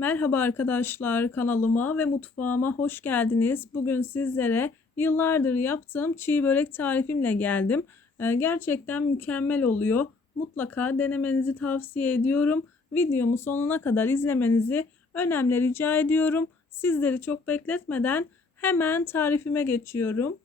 Merhaba arkadaşlar kanalıma ve mutfağıma hoş geldiniz. Bugün sizlere yıllardır yaptığım çiğ börek tarifimle geldim. Ee, Gerçekten mükemmel oluyor. Mutlaka denemenizi tavsiye ediyorum. Videomu sonuna kadar izlemenizi önemli rica ediyorum. Sizleri çok bekletmeden hemen tarifime geçiyorum.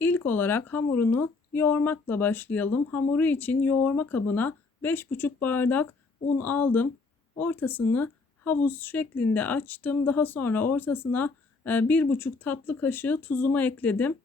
İlk olarak hamurunu yoğurmakla başlayalım. Hamuru için yoğurma kabına 5,5 bardak un aldım. Ortasını havuz şeklinde açtım. Daha sonra ortasına 1,5 tatlı kaşığı tuzumu ekledim.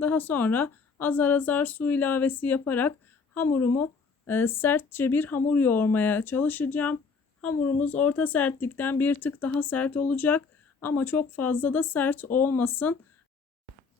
Daha sonra azar azar su ilavesi yaparak hamurumu e, sertçe bir hamur yoğurmaya çalışacağım. Hamurumuz orta sertlikten bir tık daha sert olacak ama çok fazla da sert olmasın.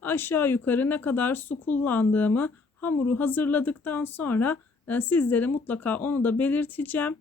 Aşağı yukarı ne kadar su kullandığımı hamuru hazırladıktan sonra e, sizlere mutlaka onu da belirteceğim.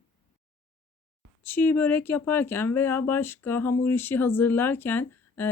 Çiğ börek yaparken veya başka hamur işi hazırlarken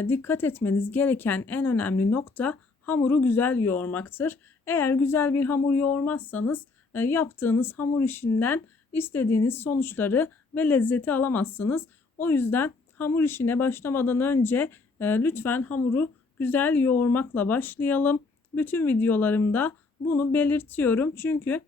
dikkat etmeniz gereken en önemli nokta hamuru güzel yoğurmaktır. Eğer güzel bir hamur yoğurmazsanız yaptığınız hamur işinden istediğiniz sonuçları ve lezzeti alamazsınız. O yüzden hamur işine başlamadan önce lütfen hamuru güzel yoğurmakla başlayalım. Bütün videolarımda bunu belirtiyorum. Çünkü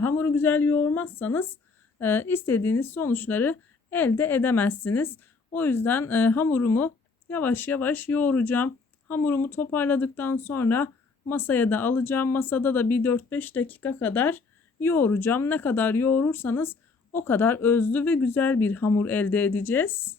hamuru güzel yoğurmazsanız e, istediğiniz sonuçları elde edemezsiniz. O yüzden e, hamurumu yavaş yavaş yoğuracağım. Hamurumu toparladıktan sonra masaya da alacağım. Masada da bir 4-5 dakika kadar yoğuracağım. Ne kadar yoğurursanız o kadar özlü ve güzel bir hamur elde edeceğiz.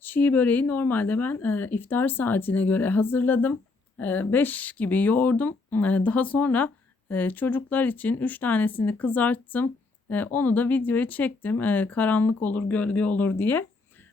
Çiğ böreği normalde ben e, iftar saatine göre hazırladım. 5 e, gibi yoğurdum. E, daha sonra çocuklar için 3 tanesini kızarttım. E, onu da videoya çektim. E, karanlık olur, gölge olur diye.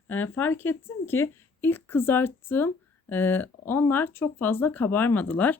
E, fark ettim ki ilk kızarttığım e, onlar çok fazla kabarmadılar.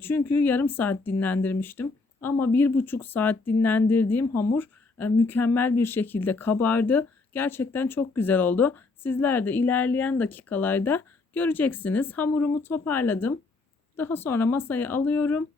Çünkü yarım saat dinlendirmiştim. Ama bir buçuk saat dinlendirdiğim hamur e, mükemmel bir şekilde kabardı. Gerçekten çok güzel oldu. Sizler de ilerleyen dakikalarda göreceksiniz. Hamurumu toparladım. Daha sonra masaya alıyorum.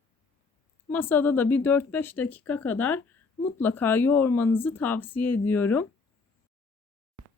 Masada da bir 4-5 dakika kadar mutlaka yoğurmanızı tavsiye ediyorum.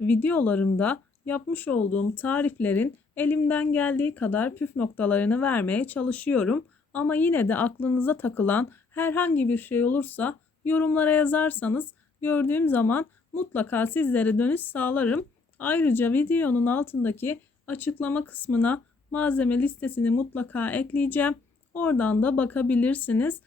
Videolarımda yapmış olduğum tariflerin elimden geldiği kadar püf noktalarını vermeye çalışıyorum. Ama yine de aklınıza takılan herhangi bir şey olursa yorumlara yazarsanız gördüğüm zaman mutlaka sizlere dönüş sağlarım. Ayrıca videonun altındaki açıklama kısmına malzeme listesini mutlaka ekleyeceğim. Oradan da bakabilirsiniz.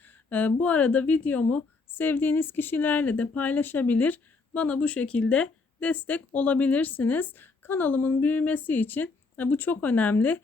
Bu arada videomu sevdiğiniz kişilerle de paylaşabilir. Bana bu şekilde destek olabilirsiniz. Kanalımın büyümesi için bu çok önemli.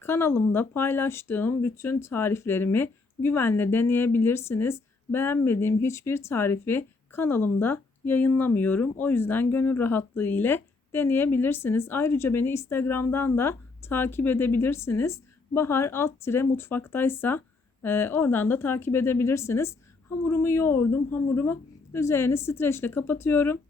Kanalımda paylaştığım bütün tariflerimi güvenle deneyebilirsiniz. Beğenmediğim hiçbir tarifi kanalımda yayınlamıyorum. O yüzden gönül rahatlığı ile deneyebilirsiniz. Ayrıca beni Instagram'dan da takip edebilirsiniz. Bahar alt tire mutfaktaysa e, oradan da takip edebilirsiniz. Hamurumu yoğurdum. Hamurumu üzerini streçle kapatıyorum.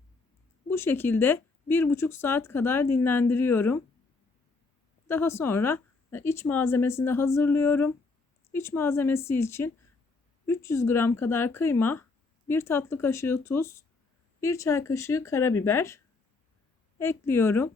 Bu şekilde bir buçuk saat kadar dinlendiriyorum. Daha sonra e, iç malzemesini hazırlıyorum. İç malzemesi için 300 gram kadar kıyma, 1 tatlı kaşığı tuz, 1 çay kaşığı karabiber ekliyorum.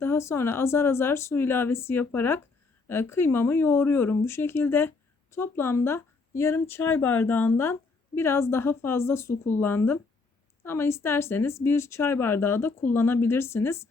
Daha sonra azar azar su ilavesi yaparak e, kıymamı yoğuruyorum bu şekilde. Toplamda yarım çay bardağından biraz daha fazla su kullandım. Ama isterseniz bir çay bardağı da kullanabilirsiniz.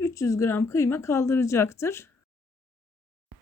300 e, gram kıyma kaldıracaktır.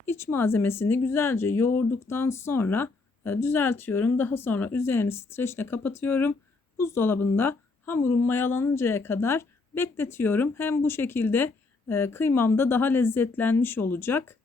İç malzemesini güzelce yoğurduktan sonra e, düzeltiyorum. Daha sonra üzerini streçle kapatıyorum. Buzdolabında hamurum mayalanıncaya kadar bekletiyorum. Hem bu şekilde e, kıymam da daha lezzetlenmiş olacak.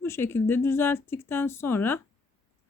Bu şekilde düzelttikten sonra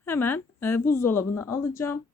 hemen buzdolabına alacağım.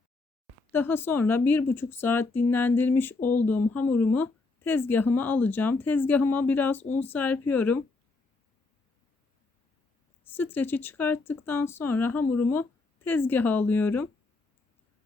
Daha sonra bir buçuk saat dinlendirmiş olduğum hamurumu tezgahıma alacağım. Tezgahıma biraz un serpiyorum. Streçi çıkarttıktan sonra hamurumu tezgaha alıyorum.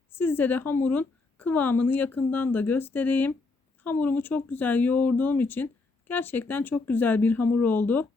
Sizlere hamurun kıvamını yakından da göstereyim. Hamurumu çok güzel yoğurduğum için gerçekten çok güzel bir hamur oldu.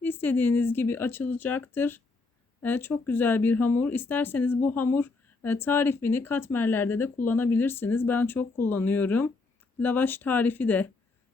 İstediğiniz gibi açılacaktır. Ee, çok güzel bir hamur. İsterseniz bu hamur tarifini katmerlerde de kullanabilirsiniz. Ben çok kullanıyorum. Lavaş tarifi de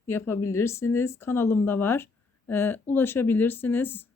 yapabilirsiniz. Kanalımda var. Ee, ulaşabilirsiniz.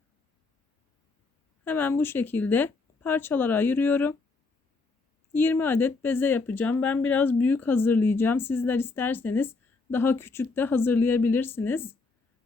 Hemen bu şekilde parçalara ayırıyorum. 20 adet beze yapacağım. Ben biraz büyük hazırlayacağım. Sizler isterseniz daha küçük de hazırlayabilirsiniz.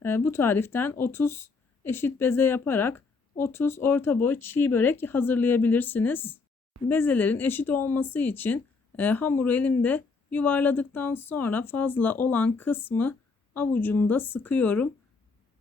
Ee, bu tariften 30 eşit beze yaparak 30 orta boy çiğ börek hazırlayabilirsiniz. Bezelerin eşit olması için e, hamuru elimde yuvarladıktan sonra fazla olan kısmı avucumda sıkıyorum.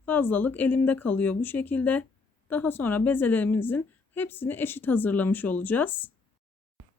Fazlalık elimde kalıyor bu şekilde. Daha sonra bezelerimizin hepsini eşit hazırlamış olacağız.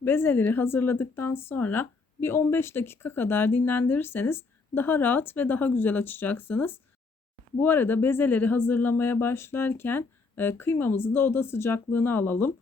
Bezeleri hazırladıktan sonra bir 15 dakika kadar dinlendirirseniz daha rahat ve daha güzel açacaksınız. Bu arada bezeleri hazırlamaya başlarken e, kıymamızı da oda sıcaklığına alalım.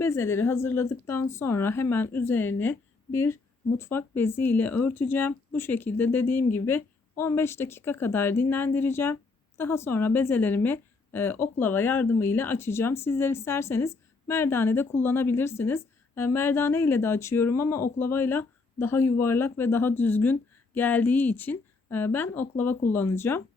Bezeleri hazırladıktan sonra hemen üzerine bir mutfak bezi ile örteceğim. Bu şekilde dediğim gibi 15 dakika kadar dinlendireceğim. Daha sonra bezelerimi e, oklava yardımıyla açacağım. Sizler isterseniz merdane de kullanabilirsiniz. E, merdane ile de açıyorum ama oklava ile daha yuvarlak ve daha düzgün geldiği için e, ben oklava kullanacağım.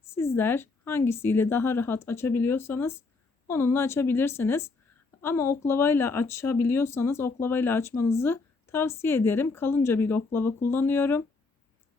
Sizler hangisiyle daha rahat açabiliyorsanız onunla açabilirsiniz. Ama oklavayla açabiliyorsanız oklavayla açmanızı tavsiye ederim. Kalınca bir oklava kullanıyorum.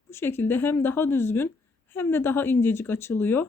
Bu şekilde hem daha düzgün hem de daha incecik açılıyor.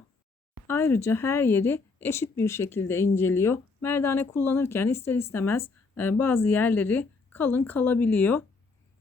Ayrıca her yeri eşit bir şekilde inceliyor. Merdane kullanırken ister istemez e, bazı yerleri kalın kalabiliyor.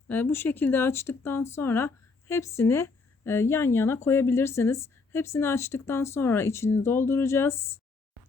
E, bu şekilde açtıktan sonra hepsini e, yan yana koyabilirsiniz. Hepsini açtıktan sonra içini dolduracağız.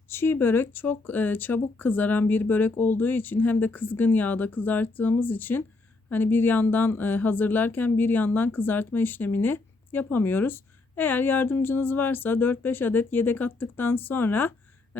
Çiğ börek çok çabuk kızaran bir börek olduğu için hem de kızgın yağda kızarttığımız için hani bir yandan hazırlarken bir yandan kızartma işlemini yapamıyoruz. Eğer yardımcınız varsa 4-5 adet yedek attıktan sonra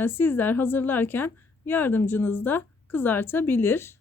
sizler hazırlarken yardımcınız da kızartabilir.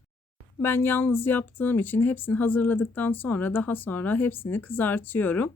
Ben yalnız yaptığım için hepsini hazırladıktan sonra daha sonra hepsini kızartıyorum.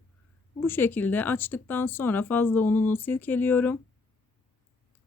Bu şekilde açtıktan sonra fazla ununu silkeliyorum.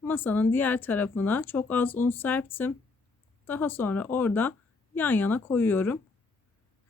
Masanın diğer tarafına çok az un serptim. Daha sonra orada yan yana koyuyorum.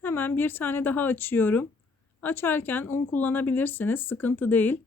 Hemen bir tane daha açıyorum. Açarken un kullanabilirsiniz. Sıkıntı değil.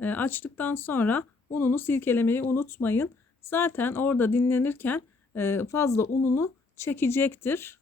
E, açtıktan sonra ununu silkelemeyi unutmayın. Zaten orada dinlenirken e, fazla ununu çekecektir.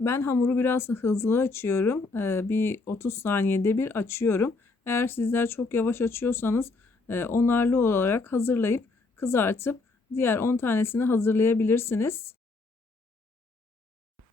Ben hamuru biraz hızlı açıyorum. E, bir 30 saniyede bir açıyorum. Eğer sizler çok yavaş açıyorsanız e, onarlı olarak hazırlayıp kızartıp diğer 10 tanesini hazırlayabilirsiniz.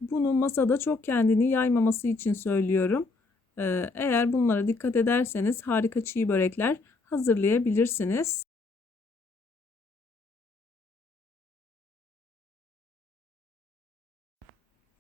Bunu masada çok kendini yaymaması için söylüyorum. Ee, eğer bunlara dikkat ederseniz harika çiğ börekler hazırlayabilirsiniz.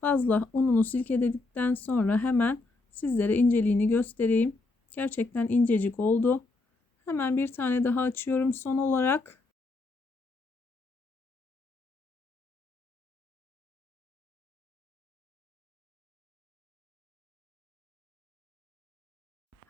Fazla ununu silkeledikten sonra hemen sizlere inceliğini göstereyim. Gerçekten incecik oldu. Hemen bir tane daha açıyorum son olarak.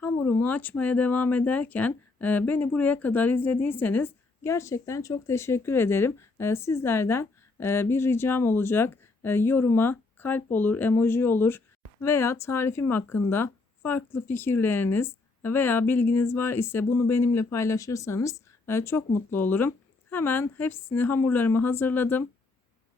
Hamurumu açmaya devam ederken e, beni buraya kadar izlediyseniz gerçekten çok teşekkür ederim. E, sizlerden e, bir ricam olacak. Yoruma kalp olur, emoji olur veya tarifim hakkında farklı fikirleriniz veya bilginiz var ise bunu benimle paylaşırsanız çok mutlu olurum. Hemen hepsini hamurlarımı hazırladım.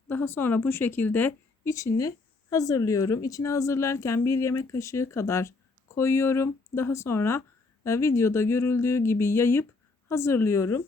Daha sonra bu şekilde içini hazırlıyorum. İçini hazırlarken bir yemek kaşığı kadar koyuyorum. Daha sonra e, videoda görüldüğü gibi yayıp hazırlıyorum.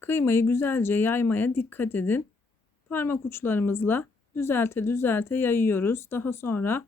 Kıymayı güzelce yaymaya dikkat edin. Parmak uçlarımızla düzelte düzelte yayıyoruz. Daha sonra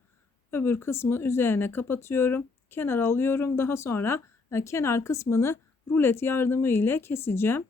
öbür kısmı üzerine kapatıyorum. Kenar alıyorum. Daha sonra e, kenar kısmını rulet yardımı ile keseceğim.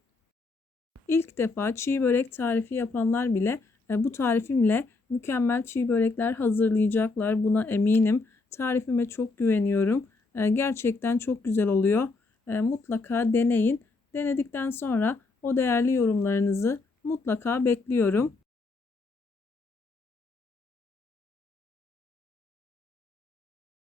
İlk defa çiğ börek tarifi yapanlar bile e, bu tarifimle mükemmel çiğ börekler hazırlayacaklar. Buna eminim. Tarifime çok güveniyorum. E, gerçekten çok güzel oluyor. Mutlaka deneyin. Denedikten sonra o değerli yorumlarınızı mutlaka bekliyorum.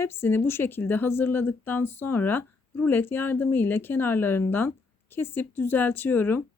Hepsini bu şekilde hazırladıktan sonra rulet yardımı ile kenarlarından kesip düzeltiyorum.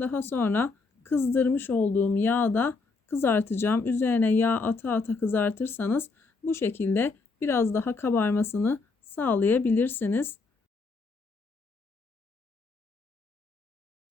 Daha sonra kızdırmış olduğum yağda kızartacağım. Üzerine yağ ata ata kızartırsanız bu şekilde biraz daha kabarmasını sağlayabilirsiniz.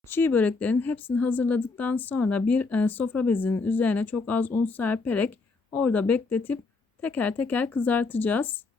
Çiğ böreklerin hepsini hazırladıktan sonra bir e, sofra bezinin üzerine çok az un serperek orada bekletip teker teker kızartacağız.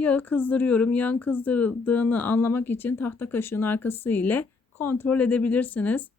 Yağı kızdırıyorum. Yağın kızdırdığını anlamak için tahta kaşığın arkası ile kontrol edebilirsiniz.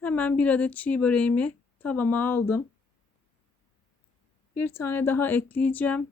Hemen bir adet çiğ böreğimi tavama aldım. Bir tane daha ekleyeceğim.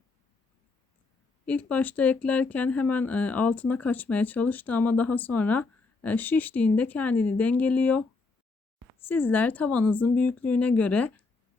İlk başta eklerken hemen e, altına kaçmaya çalıştı ama daha sonra e, şiştiğinde kendini dengeliyor. Sizler tavanızın büyüklüğüne göre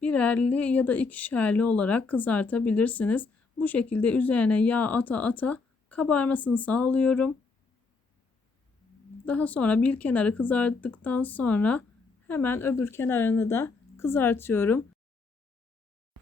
birerli ya da ikişerli olarak kızartabilirsiniz. Bu şekilde üzerine yağ ata ata kabarmasını sağlıyorum. Daha sonra bir kenarı kızarttıktan sonra hemen öbür kenarını da kızartıyorum.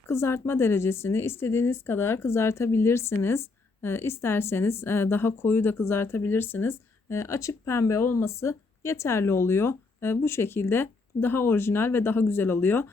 Kızartma derecesini istediğiniz kadar kızartabilirsiniz. E, isterseniz e, daha koyu da kızartabilirsiniz. E, açık pembe olması yeterli oluyor. E, bu şekilde daha orijinal ve daha güzel oluyor.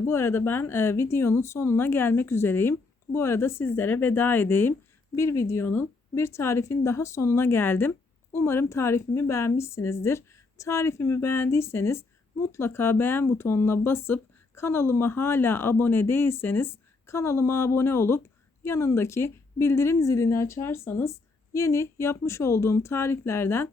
Bu arada ben e, videonun sonuna gelmek üzereyim. Bu arada sizlere veda edeyim. Bir videonun, bir tarifin daha sonuna geldim. Umarım tarifimi beğenmişsinizdir. Tarifimi beğendiyseniz mutlaka beğen butonuna basıp kanalıma hala abone değilseniz kanalıma abone olup yanındaki bildirim zilini açarsanız yeni yapmış olduğum tariflerden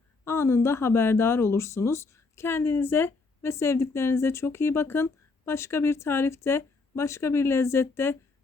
anında haberdar olursunuz. Kendinize ve sevdiklerinize çok iyi bakın. Başka bir tarifte, başka bir lezzette